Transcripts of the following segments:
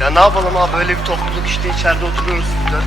Ya ne yapalım abi böyle bir topluluk işte içeride oturuyoruz.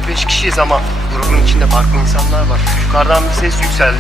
4-5 kişiyiz ama grubun içinde farklı insanlar var. Yukarıdan bir ses yükseldi.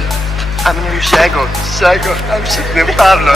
I'm in Chicago, Chicago, I'm Chicago, Pablo.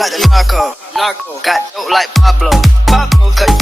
like the narco. Narco. Got dope like Pablo. Pablo, cut